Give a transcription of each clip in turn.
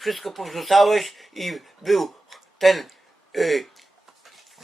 wszystko powrzucałeś i był ten y,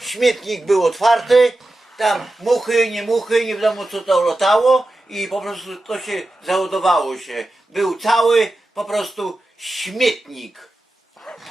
śmietnik był otwarty, tam muchy, nie muchy, nie wiadomo co to latało i po prostu to się załadowało się. Był cały po prostu śmietnik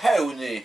pełny.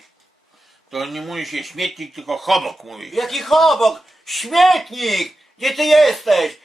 To nie mówi się śmietnik, tylko chobok mówi. Jaki chobok! Śmietnik! Gdzie ty jesteś?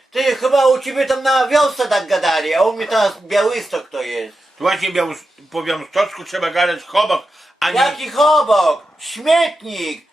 Chyba u ciebie tam na wiosce tak gadali, a u mnie teraz Białystok to jest. Tu właśnie biał, po Białymstocku trzeba gadać chobok, a nie... Jaki chobok? Śmietnik!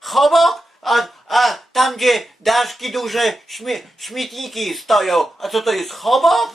Chobok? A, a tam gdzie daszki duże śmie, śmietniki stoją, a co to jest chobok?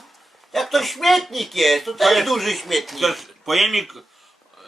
Jak to śmietnik jest, to też jest- duży śmietnik. To jest pojemnik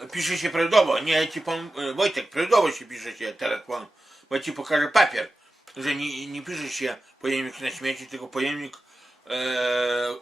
e, pisze się prawidłowo, nie ci pan e, Wojtek, prawidłowo się pisze się pan, bo ja ci pokażę papier, że nie, nie pisze się pojemnik na śmieci, tylko pojemnik e,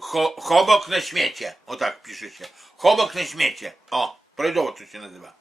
cho, chobok na śmiecie, o tak pisze się, chobok na śmiecie, o, prawidłowo to się nazywa.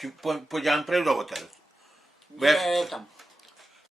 Ci po, powiedziałem prawidłowo teraz. Bo jak, tam.